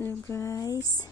Hello guys.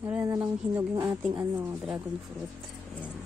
Meron namang hinog yung ating ano, dragon fruit. Ayan.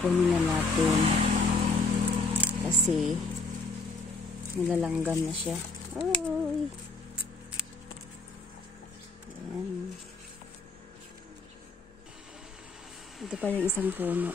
Kunin na natin. Kasi nilalanggam na siya. Oy. Ayan. Ito pa yung isang puno.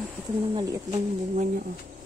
Ito naman maliit lang bunga niya. Oh.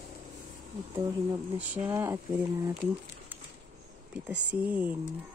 Ito, hinog na siya at pwede na nating pitasin.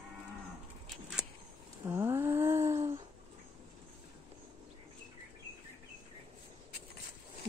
Ah!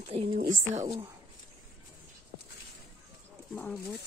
At ayun yung isa, oh. Maabot.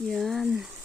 Yan.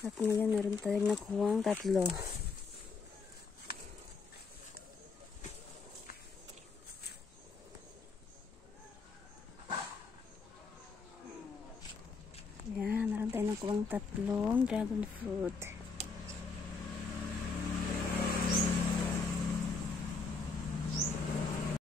At ngayon, meron tayong nakuha tatlo. Yan, meron tayong nakuha tatlong dragon fruit.